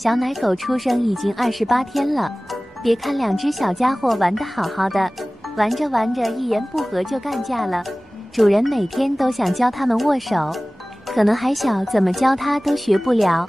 小奶狗出生已经二十八天了别看两只小家伙玩得好好的玩着玩着一言不合就干架了主人每天都想教它们握手可能还小怎么教它都学不了。